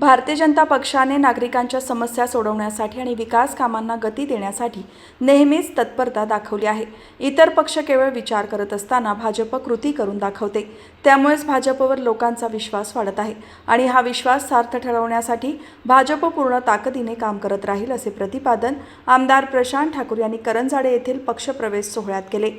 भारतीय जनता पक्षाने नागरिकांच्या समस्या सोडवण्यासाठी आणि विकास कामांना गती देण्यासाठी नेहमीच तत्परता दाखवली आहे. इतर पक्ष केवळ विचार करत असताना भाजप कृती करून दाखवते. त्यामुळेच भाजपवर लोकांचा विश्वास वाढत आहे आणि हा विश्वास सार्थ ठरवण्यासाठी भाजप पूर्ण ताकदीने काम करत राहील असे प्रतिपादन आमदार प्रशांत ठाकूर यांनी करंजाडे येथील पक्षप्रवेश सोहळ्यात केले.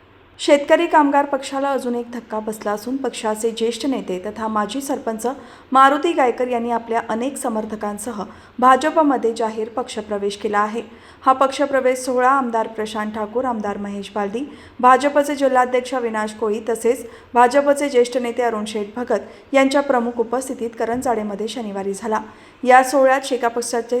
शेतकरी कामगार पक्षाला अजून एक धक्का बसला असून पक्षाचे ज्येष्ठ नेते तथा माजी सरपंच मारुती गायकर यांनी आपल्या अनेक समर्थकांसह भाजपमध्ये जाहीर पक्षप्रवेश केला आहे. हा पक्षप्रवेश सोहळा आमदार प्रशांत ठाकूर आमदार महेश बालदी भाजपचे जिल्हाध्यक्ष विनाश कोळी तसेच भाजपचे ज्येष्ठ नेते अरुण शेठ भगत यांच्या प्रमुख उपस्थितीत करंजाडेमध्ये शनिवारी झाला. या सोहळ्यात शेका पक्षाचे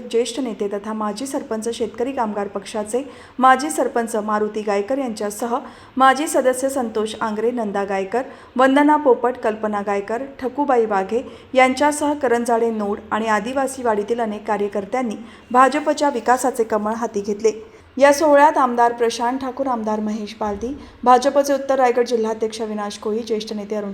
ज्येष्ठ नेते तथा माजी सरपंच शेतकरी कामगार पक्षाचे माजी सरपंच मारुती गायकर यांच्यासह माजी सदस्य संतोष आंग्रे नंदा गायकर वंदना पोपट कल्पना गायकर ठकूबाई वाघे यांच्यासह करंजाडे नोड आणि आदिवासी वाडीतील अनेक कार्यकर्त्यांनी भाजपच्या विकासाचे कमळ हाती घेतले. या सोहळ्यात आमदार प्रशांत ठाकूर आमदार महेश बालदी भाजपचे उत्तर रायगड जिल्हाध्यक्ष अविनाश कोळी ज्येष्ठ नेते अरुण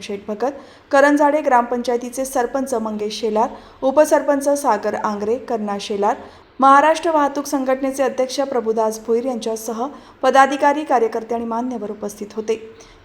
शेठ भगत करंजाडे ग्रामपंचायतीचे सरपंच मंगेश शेलार उपसरपंच सागर आंग्रे कर्णा शेलार महाराष्ट्र वाहतूक संघटनेचे अध्यक्ष प्रभुदास भोईर यांच्यासह पदाधिकारी कार्यकर्ते आणि मान्यवर उपस्थित होते.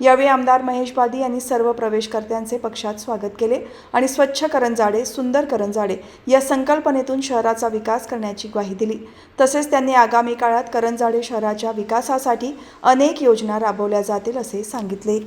यावेळी आमदार महेश बादी यांनी सर्व प्रवेशकर्त्यांचे पक्षात स्वागत केले आणि स्वच्छ करंजाडे सुंदर करंजाडे या संकल्पनेतून शहराचा विकास करण्याची ग्वाही दिली. तसेच त्यांनी आगामी काळात करंजाडे शहराच्या विकासासाठी अनेक योजना राबवल्या जातील असे सांगितले.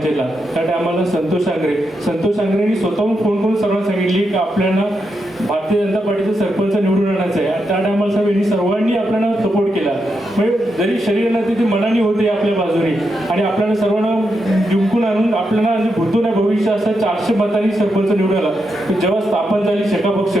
जनतेला. त्या टायमाला संतोष आंग्रे. संतोष आंग्रेंनी स्वतःहून फोन करून सर्वांना सांगितली की आपल्याला भारतीय जनता पार्टीचं सरपंच निवडून आणायचं आहे त्या टायमाला साहेब यांनी सर्वांनी आपल्याला सपोर्ट केला. म्हणजे जरी शरीराला तिथे मनाने होते आपल्या बाजूने. आणि आपल्याला सर्वांना जिंकून आणून आपल्याला म्हणजे भविष्य असं चारशे मतांनी सरपंच निवडून आला. जेव्हा स्थापन झाली शेका पक्ष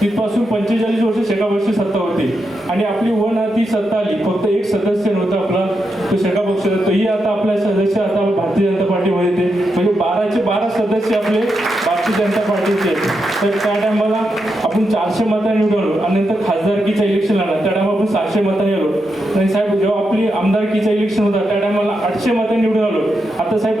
तिथपासून पंचेचाळीस वर्ष शेका पक्ष सत्ता होती. आणि आपली वन ती सत्ता आली. फक्त एक सदस्य नव्हता आपला तो शेका पक्ष. तोही आता आपला सदस्य आता भारतीय जनता पार्टीमध्ये ते म्हणजे बाराचे बारा सदस्य आपले भारतीय जनता पार्टीचे आहेत. तर त्या टायमाला आपण चारशे मतांनी निवडून आलो आणि नंतर खासदारकीचं इलेक्शन लागला त्या टायमा आपण सातशे मतांनी आलो. आणि साहेब जेव्हा आपली आमदारकीचं इलेक्शन होतं त्या टायमाला आठशे मतांनी निवडून आलो आता साहेब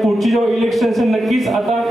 पुढची जेव्हा इलेक्शन असेल नक्कीच आता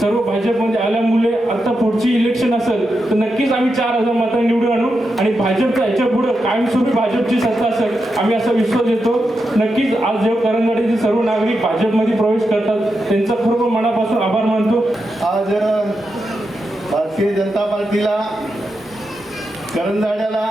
सर्व भाजपमध्ये आल्यामुळे आता पुढची इलेक्शन असेल तर नक्कीच आम्ही चार हजार मतांनी निवडून आणू आणि भाजपचा याच्या पुढं कायमस्वरूपी भाजपची सत्ता असेल आम्ही असा विश्वास देतो. नक्कीच आज जेव्हा करंजाडीचे सर्व नागरिक भाजपमध्ये प्रवेश करतात त्यांचा खरोखर मनापासून आभार मानतो. आज अ, भारतीय जनता पार्टीला करंजाड्याला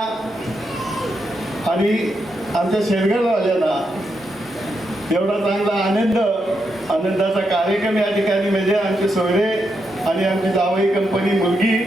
आणि आमच्या शेरगडवाल्याला एवढा चांगला आनंद आनंदाचा कार्यक्रम या ठिकाणी म्हणजे आमचे सोयरे आणि आमची जावई कंपनी मुलगी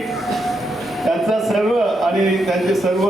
त्यांचा सर्व आणि त्यांचे सर्व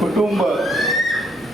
कुटुंब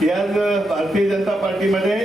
याच भारतीय जनता पार्टीमध्ये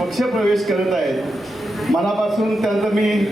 पक्षप्रवेश करत आहेत. मनापासून त्यांचं मी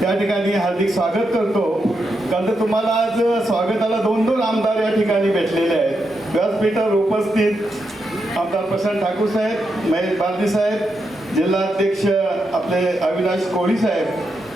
त्या ठिकाणी हार्दिक स्वागत करतो. कारण तर तुम्हाला आज स्वागताला दोन दोन आमदार या ठिकाणी भेटलेले आहेत. व्यासपीठावर उपस्थित आमदार प्रशांत ठाकूर साहेब महेश बालदी साहेब जिल्हाध्यक्ष आपले अविनाश कोळी साहेब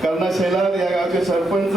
कर्णा शेलार या गावचे सरपंच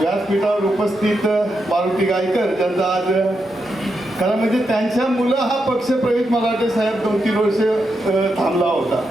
व्यासपीठावर उपस्थित मारुती गायकर ज्यांचा आज खरं म्हणजे त्यांच्या मुलं हा पक्ष प्रवेश मराठे साहेब दोन तीन वर्ष थांबला होता.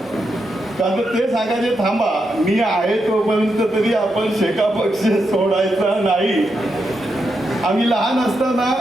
कारण ते सांगायचे थांबा मी आहे तोपर्यंत तरी आपण शेका पक्ष सोडायचा नाही. आम्ही लहान असताना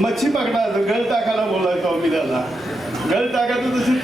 मच्छी पकडायचं गळ टाकायला बोलायचो आम्ही त्याला. गळ टाकायचं तशी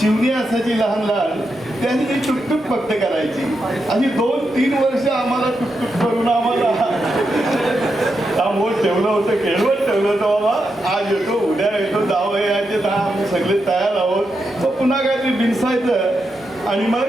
चिवणी असायची लहान लहान. त्यांनी ती टुकटुक फक्त करायची. आणि दोन तीन वर्ष आम्हाला टुकटुक करून आम्हाला मोठ ठेवलं होतं केळवत ठेवलं होतं बाबा. आज येतो उद्या येतो जावं यायचे दहा आम्ही सगळे तयार आहोत. मग पुन्हा काहीतरी बिनसायचं. आणि मग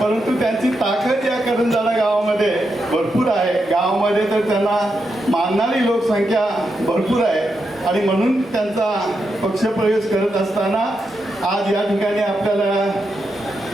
परंतु त्यांची ताकद या करंजाडा गावामध्ये भरपूर आहे. गावामध्ये तर त्यांना मानणारी लोकसंख्या भरपूर आहे. आणि म्हणून त्यांचा पक्षप्रवेश करत असताना आज या ठिकाणी आपल्याला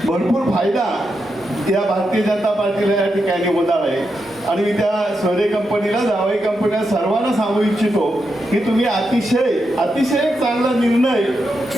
भरपूर फायदा या भारतीय जनता पार्टीला या ठिकाणी होणार आहे. आणि मी त्या सोरे कंपनीला जावई कंपनीला सर्वांना सांगू इच्छितो की तुम्ही अतिशय अतिशय चांगला निर्णय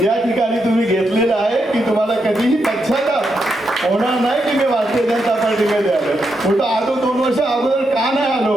या ठिकाणी तुम्ही घेतलेला आहे की तुम्हाला कधीही पश्चाताप होणार नाही की मी भारतीय जनता पार्टीमध्ये आलो म्हणतो आलो दोन वर्ष अगोदर का नाही आलो?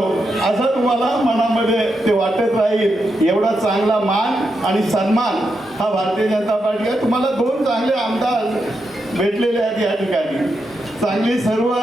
असं तुम्हाला मनामध्ये जाईल एवढा चांगला मान आणि सन्मान हा भारतीय जनता पार्टी आहे. तुम्हाला दोन चांगले आमदार भेटलेले आहेत या ठिकाणी. चांगली सर्व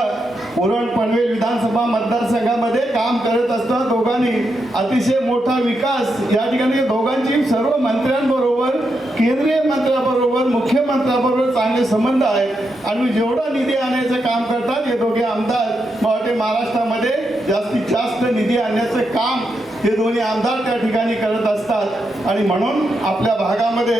उरण पनवेल विधानसभा मतदारसंघामध्ये काम करत असताना दोघांनी अतिशय मोठा विकास या ठिकाणी दोघांची सर्व मंत्र्यांबरोबर केंद्रीय मंत्र्याबरोबर मुख्यमंत्र्याबरोबर चांगले संबंध आहेत. आणि जेवढा निधी आणायचं काम करतात हे दोघे आमदार मला वाटते महाराष्ट्रामध्ये जास्तीत जास्त निधी आणण्याचं काम हे दोन्ही आमदार त्या ठिकाणी करत असतात. आणि म्हणून आपल्या भागामध्ये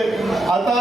आता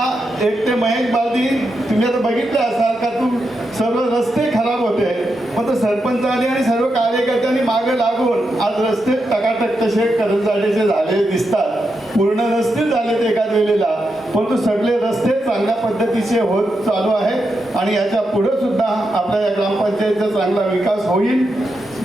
एक ते महेश बालदी तुम्ही आता बघितलं असाल का तू सर्व रस्ते खराब होते. मग तर सरपंचाने आणि सर्व कार्यकर्त्यांनी मागे लागून आज रस्ते टकाटक तसे करत जाण्याचे झाले दिसतात. पूर्ण नसतील झाले ते एकाच वेळेला परंतु सगळे रस्ते चांगल्या पद्धतीचे होत चालू आहेत. आणि याच्यापुढे सुद्धा आपल्या या ग्रामपंचायतीचा चांगला विकास होईल.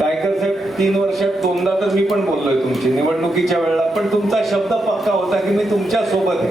गायकर साहेब तीन वर्षात दोनदा तर मी पण बोललोय तुमची. निवडणुकीच्या वेळेला. पण तुमचा शब्द पक्का होता की मी तुमच्यासोबत आहे.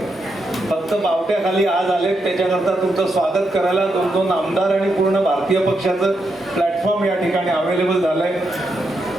फक्त बावट्याखाली आज आले त्याच्याकरता तुमचं स्वागत करायला दोन दोन आमदार आणि पूर्ण भारतीय पक्षाचं प्लॅटफॉर्म या ठिकाणी अवेलेबल झालंय.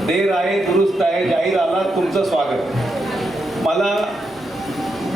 देर आहे दुरुस्त आहे जाहीर आला तुमचं स्वागत. मला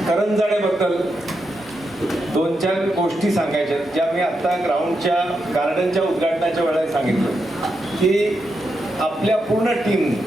करंजाडेबद्दल दोन चार गोष्टी सांगायच्या आहेत, ज्या मी आता ग्राउंडच्या गार्डनच्या उद्घाटनाच्या वेळेला सांगितलं की आपल्या पूर्ण टीमने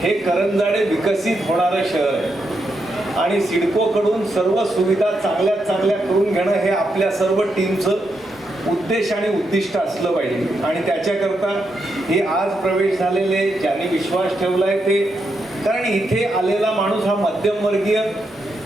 हे करंजाडे विकसित होणारं शहर आहे. आणि सिडकोकडून सर्व सुविधा चांगल्यात चांगल्या करून घेणं हे आपल्या सर्व टीमचं उद्देश आणि उद्दिष्ट असलं पाहिजे. आणि त्याच्याकरता हे आज प्रवेश झालेले ज्यांनी विश्वास ठेवलाय ते कारण इथे आलेला माणूस हा मध्यमवर्गीय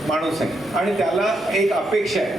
माणूस आहे. आणि त्याला एक अपेक्षा आहे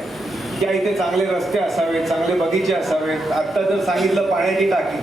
की इथे चांगले रस्ते असावेत चांगले बगीचे असावेत. आत्ता जर सांगितलं पाण्याची टाकी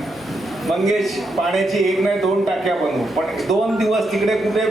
मंगेश पाण्याची एक नाही दोन टाक्या बनवू. पण दोन दिवस तिकडे कुठे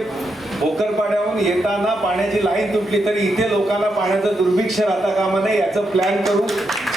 भोकरपाड्याहून येताना पाण्याची लाईन तुटली तरी इथे लोकांना पाण्याचं दुर्भिक्ष राहता कामा नये याचं प्लॅन करू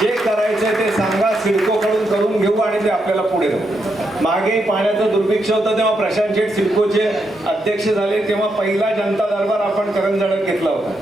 जे करायचं ते सांगा सिडकोकडून करून घेऊ आणि ते आपल्याला पुढे जाऊ मागे पाण्याचं दुर्भिक्ष होतं तेव्हा प्रशांत शेठ सिडकोचे अध्यक्ष झाले तेव्हा पहिला जनता दरबार आपण करंजाळत घेतला होता.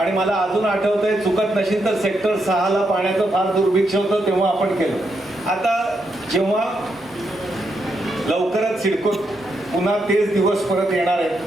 आणि मला अजून आठवतंय चुकत नसेल तर सेक्टर सहाला पाण्याचं फार दुर्भिक्ष होतं तेव्हा आपण केलं. आता जेव्हा लवकरच सिडकोत पुन्हा तेच दिवस परत येणार आहेत.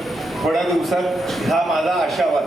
थोड्या दिवसात हा माझा आशावाद.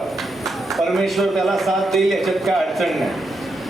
परमेश्वर त्याला साथ देईल याच्यात काय अडचण नाही.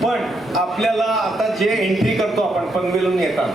पण आपल्याला आता जे एंट्री करतो आपण पनवेलून येताना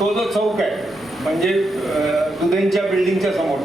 तो जो चौक आहे म्हणजे दुधेंच्या बिल्डिंगच्या समोर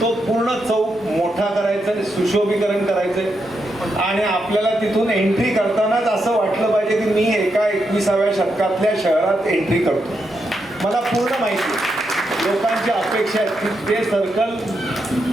तो पूर्ण चौक मोठा करायचा आणि सुशोभीकरण करायचं आणि आपल्याला तिथून एंट्री करतानाच असं वाटलं पाहिजे की मी एका एकविसाव्या शतकातल्या शहरात एंट्री करतो. मला पूर्ण माहिती आहे. लोकांची अपेक्षा आहेत की ते सर्कल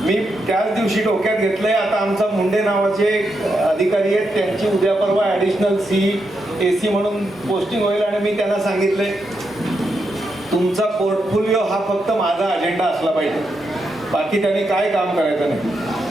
मी त्याच दिवशी डोक्यात घेतलंय. आता आमचा मुंडे नावाचे अधिकारी आहेत त्यांची उद्या परवा ॲडिशनल सी ए सी म्हणून पोस्टिंग होईल आणि मी त्यांना सांगितले तुमचा पोर्टफोलिओ हा फक्त माझा अजेंडा असला पाहिजे. बाकी त्यांनी काय काम करायचं नाही.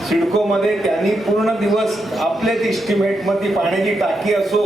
सिडकोमध्ये त्यांनी पूर्ण दिवस आपलेच इस्टिमेट मग ती पाण्याची टाकी असो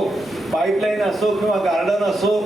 पाईपलाईन असो किंवा गार्डन असो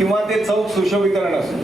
किंवा ते चौक सुशोभीकरण असो.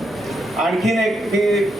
आणखीन एक की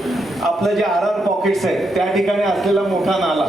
आपलं जे आर आर पॉकेट्स आहेत त्या ठिकाणी असलेला मोठा नाला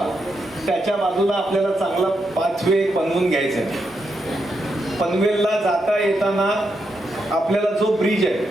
त्याच्या बाजूला आपल्याला चांगला पाचवे एक बनवून घ्यायचं आहे. पनवेलला जाता येताना आपल्याला जो ब्रिज आहे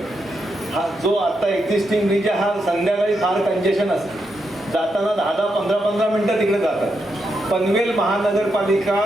हा जो आता एक्झिस्टिंग ब्रिज आहे हा संध्याकाळी फार कंजेशन असतं. जाताना दहा दहा पंधरा पंधरा मिनटं तिकडे जातात. पनवेल महानगरपालिका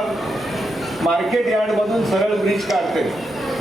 मार्केट यार्डमधून सरळ ब्रिज काढते.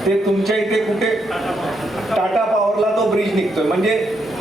ते तुमच्या इथे कुठे? टाटा पॉवरला तो ब्रिज निघतोय. म्हणजे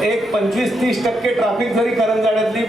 एक पंचवीस तीस टक्के ट्रॅफिक जरी करंजाड्यातली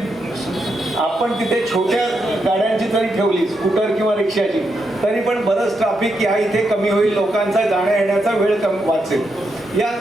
आपण तिथे छोट्या गाड्यांची जरी ठेवली स्कूटर किंवा रिक्षाची तरी पण बरंच ट्रॅफिक या इथे कमी होईल लोकांचा जाण्या येण्याचा वेळ कम वाचेल. या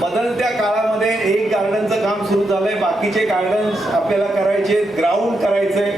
बदलत्या काळामध्ये एक गार्डनचं काम सुरू झालंय बाकीचे गार्डन्स आपल्याला करायचे ग्राउंड करायचंय.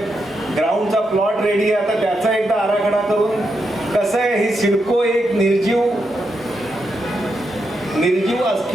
ग्राउंडचा प्लॉट रेडी आहे आता त्याचा एकदा आराखडा करून कसं आहे ही सिडको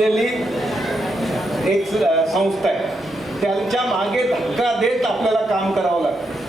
असलेली एक संस्था आहे. त्यांच्या मागे धक्का देत आपल्याला काम करावं लागतं.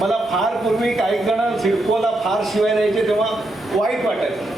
मला फार पूर्वी काही जण सिडकोला फार शिवाय द्यायचे तेव्हा वाईट वाटायचं.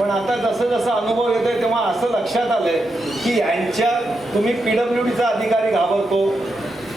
पण आता जसं जसं अनुभव येतोय तेव्हा असं लक्षात आलंय की यांच्या तुम्ही पीडब्ल्यू डीचा अधिकारी घाबरतो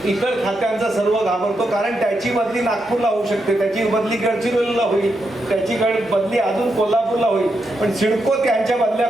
इतर खात्यांचा सर्व घाबरतो कारण त्याची बदली नागपूरला होऊ शकते. त्याची बदली गडचिरोलीला होईल. त्याची गड बदली अजून कोल्हापूरला होईल. पण सिडको त्यांच्या बदल्या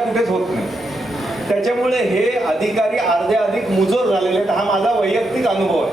त्याच्यामुळे हे अधिकारी अर्ध्या अधिक मुजोर झालेले आहेत. हा माझा वैयक्तिक अनुभव आहे.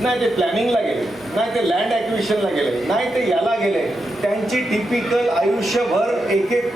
नाही ते प्लॅनिंगला गेले नाही ते लँड ॲक्विशनला गेले नाही ते याला गेले. त्यांची टिपिकल आयुष्यभर एक एक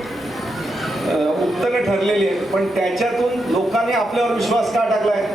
अ, उत्तरं ठरलेली आहेत. पण त्याच्यातून लोकांनी आपल्यावर विश्वास का टाकलाय?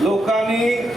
लोकांनी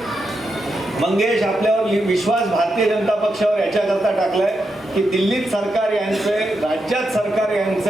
मंगेश आपल्यावर लि- विश्वास भारतीय जनता पक्षावर याच्याकरता टाकलाय. की दिल्लीत सरकार यांचंय राज्यात सरकार यांचं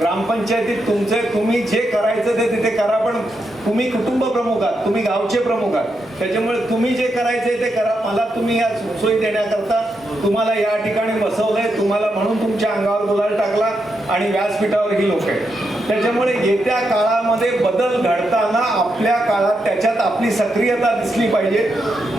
ग्रामपंचायतीत तुमचे तुम्ही जे करायचं ते तिथे करा पण तुम्ही कुटुंब प्रमुख आहात तुम्ही गावचे प्रमुख आहात. त्याच्यामुळे तुम्ही जे करायचे ते करा मला तुम्ही या सोयी देण्याकरता तुम्हाला या ठिकाणी बसवलंय तुम्हाला म्हणून तुमच्या अंगावर गुलाल टाकला आणि व्यासपीठावर ही लोक आहेत. त्याच्यामुळे येत्या काळामध्ये बदल घडताना आपल्या काळात त्याच्यात आपली सक्रियता दिसली पाहिजे.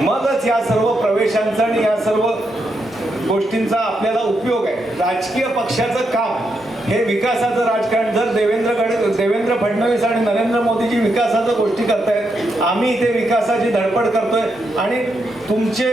मगच या सर्व प्रवेशांचं आणि या सर्व गोष्टींचा आपल्याला उपयोग आहे राजकीय पक्षाचं काम हे विकासाचं राजकारण जर देवेंद्र गड देवेंद्र फडणवीस आणि नरेंद्र मोदीजी विकासाचं गोष्टी करतायत आम्ही इथे विकासाची धडपड करतोय आणि तुमचे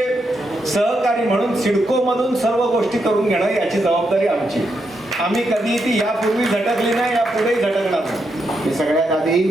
सहकारी म्हणून सिडकोमधून सर्व गोष्टी करून घेणं याची जबाबदारी आमची आहे. आम्ही कधी ती यापूर्वी झटकली नाही यापुढेही झटकणार नाही. मी सगळ्यात आधी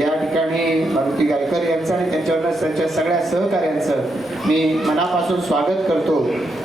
या ठिकाणी मारुती गायकर यांचं आणि त्यांच्यावर त्यांच्या सगळ्या सहकार्यांचं मी मनापासून स्वागत करतो.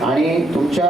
आणि तुमच्या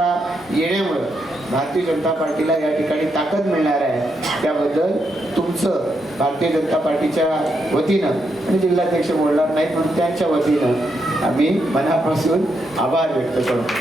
येण्यामुळं भारतीय जनता पार्टीला या ठिकाणी ताकद मिळणार आहे. त्याबद्दल तुमचं भारतीय जनता पार्टीच्या वतीनं आणि जिल्हाध्यक्ष बोलणार नाहीत म्हणून त्यांच्या वतीनं आम्ही मनापासून आभार व्यक्त करतो.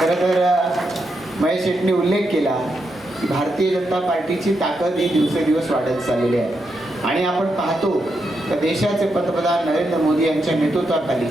खरं तर महेश शेटने उल्लेख केला की भारतीय जनता पार्टीची ताकद ही दिवसेदिवस वाढत चाललेली आहे. आणि आपण पाहतो तर देशाचे पंतप्रधान नरेंद्र मोदी यांच्या नेतृत्वाखाली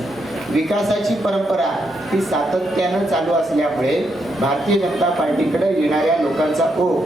विकासाची परंपरा ही सातत्यानं चालू असल्यामुळे भारतीय जनता पार्टीकडे येणाऱ्या लोकांचा ओघ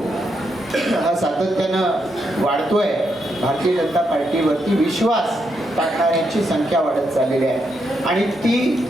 हा सातत्यानं वाढतोय. भारतीय जनता पार्टीवरती विश्वास टाकणाऱ्यांची संख्या वाढत चाललेली आहे. आणि ती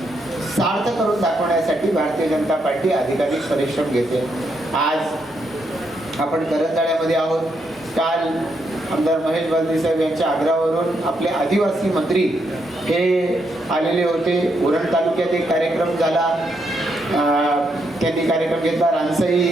सार्थ करून दाखवण्यासाठी भारतीय जनता पार्टी अधिकाधिक परिश्रम घेते. आज आपण करंजाड्यामध्ये आहोत. काल आमदार महेश बालदी साहेब यांच्या आग्रहावरून आपले आदिवासी मंत्री हे आलेले होते. उरण तालुक्यात एक कार्यक्रम झाला. त्यांनी कार्यक्रम घेतला रानसई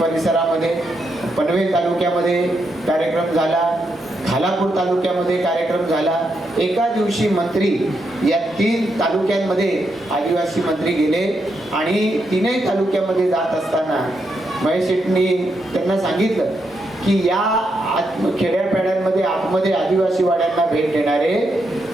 परिसरामध्ये. पनवेल तालुक्यामध्ये कार्यक्रम झाला. खालापूर तालुक्यामध्ये कार्यक्रम झाला. एका दिवशी मंत्री या तीन तालुक्यांमध्ये आदिवासी मंत्री गेले आणि तीनही तालुक्यामध्ये जात असताना महेश शेट्टी त्यांना सांगितलं की या आत खेड्यापेड्यांमध्ये आतमध्ये आदिवासी वाड्यांना भेट देणारे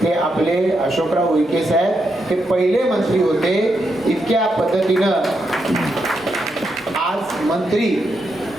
ते आपले अशोकराव उईके साहेब हे पहिले मंत्री होते. इतक्या पद्धतीनं आज मंत्री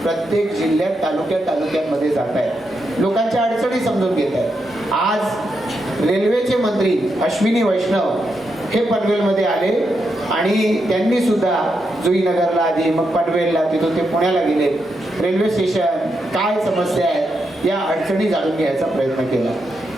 प्रत्येक जिल्ह्यात तालुक्यात तालुक्यांमध्ये जात आहेत लोकांच्या अडचणी समजून घेत आहेत. आज रेल्वेचे मंत्री अश्विनी वैष्णव हे पनवेलमध्ये आले आणि त्यांनी सुद्धा जुईनगरला आधी मग पनवेलला तिथून ते पुण्याला गेले. रेल्वे स्टेशन काय समस्या आहेत या अडचणी जाणून घ्यायचा प्रयत्न केला.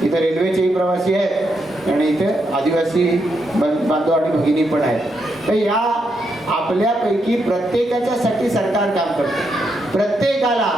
इथं रेल्वेचेही प्रवासी आहेत आणि इथे आदिवासी बांधव आणि भगिनी पण आहेत. तर या आपल्यापैकी प्रत्येकाच्यासाठी सरकार काम करते. प्रत्येकाला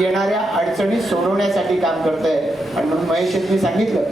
येणाऱ्या अडचणी सोडवण्यासाठी काम करत आहे आणि म्हणून महेश सांगितलं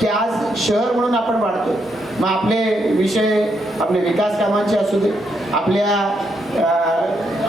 की आज शहर म्हणून आपण वाढतो मग आपले विषय आपले विकास कामांचे असू दे आपल्या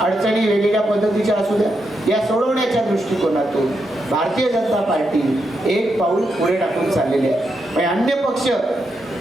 अडचणी वेगवेगळ्या पद्धतीच्या असू द्या या सोडवण्याच्या दृष्टिकोनातून भारतीय जनता पार्टी एक पाऊल पुढे टाकून चाललेली आहे. म्हणजे अन्य पक्ष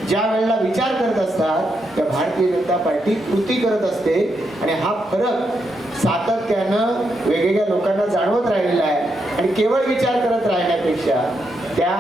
ज्या वेळेला विचार करत असतात त्या भारतीय जनता पार्टी कृती करत असते. आणि हा फरक सातत्यानं वेगवेगळ्या लोकांना जाणवत राहिलेला आहे. आणि केवळ विचार करत राहण्यापेक्षा त्या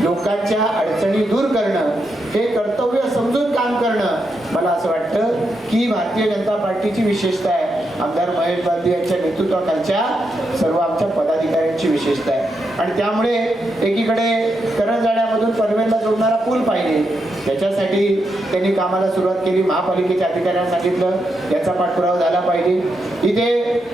लोकांच्या अडचणी दूर करणं हे कर्तव्य समजून काम करणं मला असं वाटतं की भारतीय जनता पार्टीची विशेषता आहे. आमदार महेश बालदी यांच्या नेतृत्वाखालच्या सर्व आमच्या पदाधिकाऱ्यांची विशेषता आहे. आणि त्यामुळे एकीकडे करंजाड्यामधून पनवेलला जोडणारा पूल पाहिजे त्याच्यासाठी त्यांनी कामाला सुरुवात केली. महापालिकेच्या अधिकाऱ्यांना सांगितलं याचा पाठपुरावा झाला पाहिजे. इथे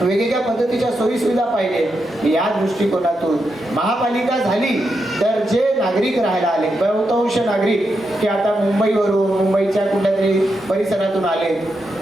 वेगवेगळ्या पद्धतीच्या सोयीसुविधा पाहिजे. या दृष्टिकोनातून महापालिका झाली तर जे नागरिक राहायला आले बहुतांश नागरिक की आता मुंबईवरून मुंबईच्या कुठल्या तरी परिसरातून आले.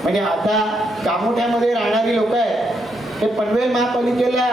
म्हणजे आता कामोठ्यामध्ये राहणारी लोक आहेत. ते पनवेल महापालिकेला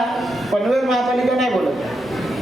पनवेल महापालिका नाही बोलत.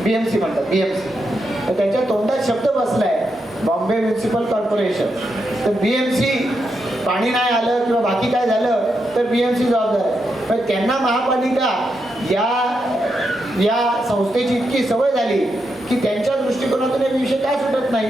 बीएमसी म्हणतात बीएमसी तर त्यांच्या तोंडात शब्द बसलाय बॉम्बे म्युन्सिपल कॉर्पोरेशन. तर बीएमसी पाणी नाही आलं किंवा बाकी काय झालं तर बीएमसी जबाबदार आहे. पण त्यांना महापालिका या या संस्थेची इतकी सवय झाली की त्यांच्या दृष्टिकोनातून एक विषय काय सुटत नाही.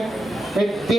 ते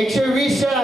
एकशे वीसच्या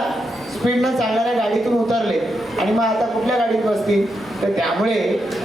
स्पीडनं चालणाऱ्या गाडीतून उतरले आणि मग आता कुठल्या गाडीत बसतील? तर त्यामुळे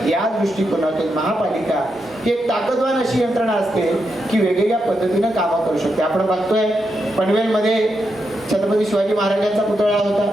या दृष्टिकोनातून महापालिका ही एक ताकदवान अशी यंत्रणा असते की वेगवेगळ्या पद्धतीनं कामं करू शकते. आपण बघतोय पनवेलमध्ये छत्रपती शिवाजी महाराजांचा पुतळा होता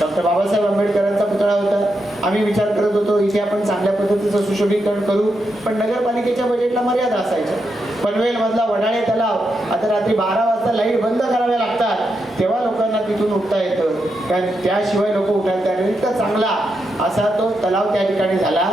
डॉक्टर बाबासाहेब आंबेडकरांचा पुतळा होता. आम्ही विचार करत होतो इथे आपण चांगल्या पद्धतीचं सुशोभीकरण करू पण नगरपालिकेच्या बजेटला मर्यादा असायच्या. पनवेल मधला वडाळे तलाव आता रात्री बारा वाजता लाइट बंद कराव्या लागतात. तेव्हा लोकांना तिथून उठता येतं. कारण त्याशिवाय लोक उठायला तयार इतका चांगला असा तो तलाव त्या ठिकाणी झाला.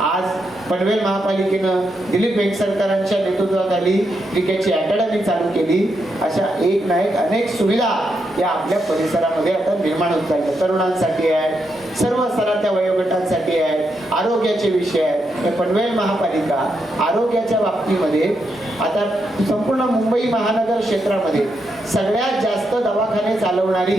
आज पनवेल महापालिकेनं दिलीप वेंगसरकरांच्या नेतृत्वाखाली क्रिकेटची अकॅडमी चालू केली. अशा एक ना एक अनेक सुविधा या आपल्या परिसरामध्ये आता निर्माण होत चालल्या. तरुणांसाठी आहेत सर्व स्तरातल्या वयोगटांसाठी आहेत आरोग्याचे विषय आहेत. पनवेल महापालिका आरोग्याच्या बाबतीमध्ये आता संपूर्ण मुंबई महानगर क्षेत्रामध्ये सगळ्यात जास्त दवाखाने चालवणारी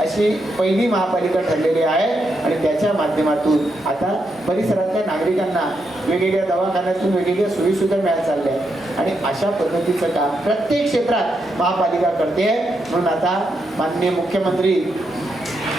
अशी पहिली महापालिका ठरलेली आहे आणि त्याच्या माध्यमातून आता परिसरातल्या नागरिकांना वेगवेगळ्या दवाखान्यातून वेगवेगळ्या सोयीसुद्धा मिळत चालल्या आहेत. आणि अशा पद्धतीचं काम प्रत्येक क्षेत्रात महापालिका करते म्हणून आता माननीय मुख्यमंत्री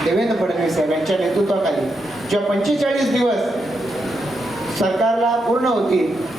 देवेंद्र फडणवीस साहेब यांच्या नेतृत्वाखाली जेव्हा पंचेचाळीस दिवस सरकारला पूर्ण होती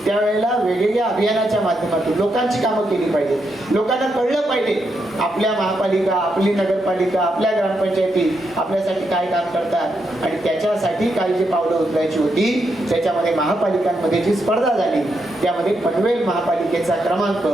त्यावेळेला वेगवेगळ्या अभियानाच्या माध्यमातून लोकांची कामं केली पाहिजे. लोकांना कळलं पाहिजे आपल्या महापालिका आपली नगरपालिका आपल्या ग्रामपंचायती आपल्यासाठी काय काम करतात आणि त्याच्यासाठी काही जी पावलं उचलायची होती त्याच्यामध्ये महापालिकांमध्ये जी स्पर्धा झाली त्यामध्ये पनवेल महापालिकेचा क्रमांक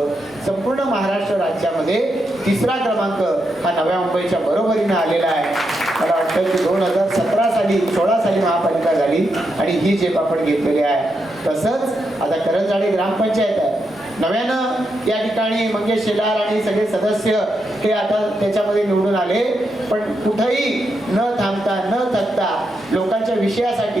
संपूर्ण महाराष्ट्र राज्यामध्ये तिसरा क्रमांक हा नव्या मुंबईच्या बरोबरीनं आलेला आहे. मला वाटतं की दोन हजार सतरा साली सोळा साली महापालिका झाली आणि ही झेप आपण घेतलेली आहे. तसंच आता करंजाडी ग्रामपंचायत आहे. नव्यानं या ठिकाणी मंगेश शेलार आणि सगळे सदस्य हे आता त्याच्यामध्ये निवडून आले. पण कुठंही न थांबता न थकता लोकांच्या विषयासाठी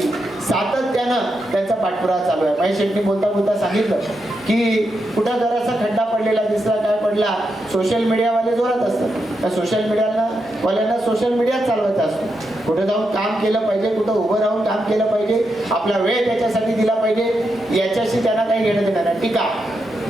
सातत्यानं त्यांचा पाठपुरावा चालू आहे. महेश शेट्टी बोलता बोलता सांगितलं की कुठं जरासा खड्डा पडलेला दिसला काय पडला सोशल मीडियावाले जोरात असतात. त्या सोशल मीडियाला वाल्यांना सोशल मीडियाच चालवायचा असतो. कुठं जाऊन काम केलं पाहिजे कुठं उभं राहून काम केलं पाहिजे आपला वेळ त्याच्यासाठी दिला पाहिजे याच्याशी त्यांना काही घेणं देणार नाही. टीका.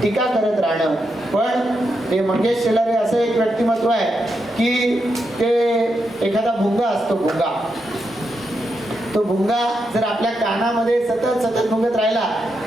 टीका करत राहणं. पण हे मंगेश शेलारे असं एक व्यक्तिमत्व आहे की ते एखादा भुंगा असतो भुंगा. तो भुंगा जर आपल्या कानामध्ये सतत सतत भुंगत राहिला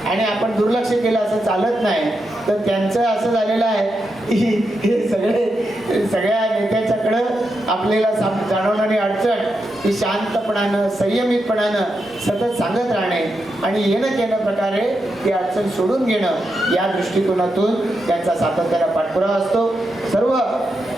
आणि आपण दुर्लक्ष केलं असं चालत नाही तर त्यांचं असं झालेलं आहे की हे सगळे सगळ्या नेत्याच्याकडं आपल्याला जाणवणारी अडचण ही शांतपणानं संयमितपणानं सतत सांगत राहणे. आणि येणं केल्या प्रकारे ती अडचण सोडून घेणं या दृष्टिकोनातून त्यांचा सातत्याला पाठपुरावा असतो. सर्व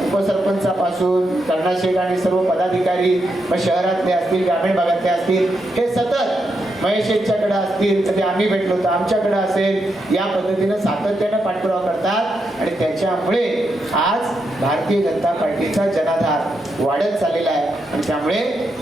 उपसरपंचापासून कर्णाशेख आणि सर्व पदाधिकारी मग शहरातले असतील ग्रामीण भागातले असतील हे सतत महेश यांच्याकडे असतील कधी आम्ही भेटलो तर आमच्याकडे असेल. या पद्धतीनं सातत्यानं पाठपुरावा करतात. आणि त्याच्यामुळे आज भारतीय जनता पार्टीचा जनाधार वाढत चाललेला आहे. आणि त्यामुळे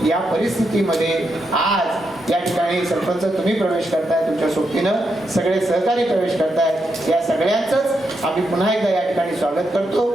या परिस्थितीमध्ये आज या ठिकाणी सरपंच तुम्ही प्रवेश करताय तुमच्या सोबतीनं सगळे सहकारी प्रवेश करतायत या सगळ्यांचंच आम्ही पुन्हा एकदा या ठिकाणी स्वागत करतो.